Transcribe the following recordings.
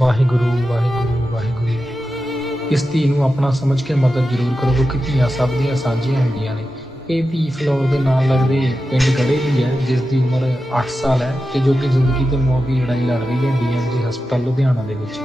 ਵਾਹਿਗੁਰੂ ਵਾਹਿਗੁਰੂ ਵਾਹਿਗੁਰੂ। ਇਸ ਧੀ ਨੂੰ ਆਪਣਾ ਸਮਝ ਕੇ ਮਦਦ ਜ਼ਰੂਰ ਕਰੋ। ਕਿਉਂਕਿ ਧੀਆਂ ਸਭ ਦੀਆਂ ਸਾਂਝੀਆਂ ਹੁੰਦੀਆਂ ਨੇ। ਇਹ ਧੀ ਫਲੋਰ ਦੇ ਨਾਲ ਲੱਗਦੇ ਪਿੰਡ ਗੜੇ ਦੀ ਹੈ, ਜਿਸ ਦੀ ਉਮਰ 8 ਸਾਲ ਹੈ ਤੇ ਜੋ ਕਿ ਜ਼ਿੰਦਗੀ ਤੇ ਮੌਤ ਦੀ ਲੜਾਈ ਲੜ ਰਹੀ ਹੈ ਡੀਐਮਜੀ ਹਸਪਤਾਲ ਲੁਧਿਆਣਾ ਦੇ ਵਿੱਚ।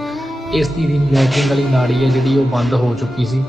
ਇਸ ਧੀ ਦੀ ਬਲੈਕਿੰਗ ਵਾਲੀ ਨਾੜੀ ਹੈ ਜਿਹੜੀ ਉਹ ਬੰਦ ਹੋ ਚੁੱਕੀ ਸੀ।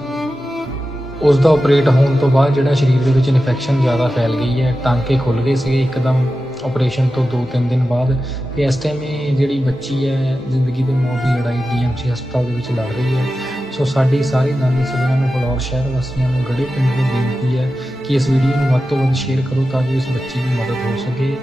ਉਸ ਦਾ ਆਪਰੇਟ ਹੋਣ ਤੋਂ ਬਾਅਦ ਜਿਹੜਾ ਸਰੀਰ ਦੇ ਵਿੱਚ ਇਨਫੈਕਸ਼ਨ ਜ਼ਿਆਦਾ ਫੈਲ ਗਈ ਹੈ, ਟਾਂਕੇ ਖੁੱਲ ਗਏ ਸੀਗੇ ਇੱਕਦਮ। ਆਪਰੇਸ਼ਨ ਤੋਂ 2-3 ਦਿਨ ਬਾਅਦ ਤੇ ਇਸ ਟਾਈਮ ਇਹ ਜਿਹੜੀ ਬੱਚੀ ਹੈ, ਜ਼ਿੰਦਗੀ ਤੇ ਮੌਤ ਦੀ ਲੜਾਈ ਡੀਐਮਸੀ ਹਸਪਤਾਲ ਦੇ ਵਿੱਚ ਲੜ ਰਹੀ ਹੈ। ਸੋ ਸਾਡੀ ਸਾਰੀ ਨਾਨੀ ਸੱਜਣਾਂ ਨੂੰ ਫਲੋਰ ਸ਼ਹਿਰ ਵਾਸੀਆਂ ਨੂੰ ਗੜੇ ਪਿੰਡ ਨੂੰ ਬੇਨਤੀ ਹੈ ਕਿ ਇਸ ਵੀਡੀਓ ਨੂੰ ਵੱਧ ਤੋਂ ਵੱਧ ਸ਼ੇਅਰ ਕਰੋ ਤਾਂ ਜੋ ਇਸ ਬੱਚੀ ਦੀ ਮਦਦ ਹੋ ਸਕੇ।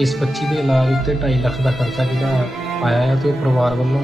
ਇਸ ਬੱਚੀ ਦੇ ਇਲਾਜ ਉੱਤੇ 2.5 ਲੱਖ ਦਾ ਖਰਚਾ ਜਿਹੜਾ ਆਇਆ ਹੈ ਤੇ ਉਹ ਪਰਿਵਾਰ ਵੱਲੋਂ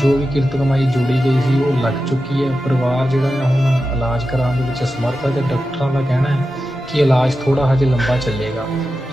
ਜੋ ਵੀ ਕਿਰਤ ਕਮਾਈ ਜੋੜੀ ਗਈ ਸੀ, ਉਹ ਲੱਗ ਚੁੱਕੀ ਹੈ। ਪਰਿਵਾਰ ਜਿਹੜਾ ਹੈ ਹੁਣ ਇਲਾਜ ਕਰਾਉਣ ਦੇ ਵਿੱਚ ਅਸਮਰਥ ਹੈ ਤੇ ਡਾਕਟਰਾਂ ਦਾ ਕਹਿਣਾ ਹੈ ਕਿ ਇਲਾਜ ਥੋੜਾ ਹਜੇ ਲੰਬਾ ਚੱਲੇਗਾ।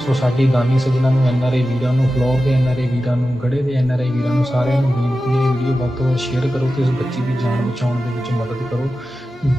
ਸੋ ਸਾਡੀ ਦਾਨੀ ਸੱਜਣਾਂ ਨੂੰ ਐਨਆਰਆਈ ਵੀਰਾਂ ਨੂੰ, ਫਲੋਰ ਦੇ ਐਨਆਰਆਈ ਵੀਰਾਂ ਨੂੰ ਗੜੇ ਦੇ ਐਨਆਰਆਈ ਵੀਰਾਂ ਨੂੰ ਸਾਰਿਆਂ ਨੂੰ ਬੇਨਤੀ ਹੈ ਵੀਡੀਓ ਵੱਧ ਤੋਂ ਵੱਧ ਸ਼ੇਅਰ ਕਰੋ ਤੇ ਇਸ ਬੱਚੀ ਦੀ ਜਾਨ ਬਚਾਉਣ ਦੇ ਵਿੱਚ ਮਦਦ ਕਰੋ।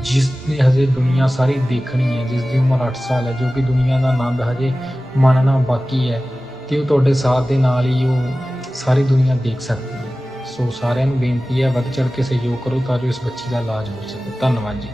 ਜਿਸ ਨੇ ਹਜੇ ਦੁਨੀਆ ਸਾਰੀ ਦੇਖਣੀ ਹੈ, ਜਿਸ ਦੀ ਉਮਰ 8 ਸਾਲ ਹੈ, ਜੋ ਕਿ ਦੁਨੀਆ ਦਾ ਆਨੰਦ ਹਜੇ ਮਾਣਨਾ ਬਾਕੀ ਹੈ। ਤੇ ਉਹ ਤੁਹਾਡੇ ਸਾਥ ਦੇ ਨਾਲ ਹੀ ਉਹ ਸਾਰੀ ਦੁਨੀਆ ਦੇਖ ਸਕਦੀ ਹੈ। ਸੋ ਸਾਰਿਆਂ ਨੂੰ ਬੇਨਤੀ ਹੈ, ਵੱਧ ਚੜ ਕੇ ਸਹਿਯੋਗ ਕਰੋ ਤਾਂ ਜੋ ਇਸ ਬੱਚੀ ਦਾ ਇਲਾਜ ਹੋ ਸਕੇ। ਧੰਨਵਾਦ ਜੀ।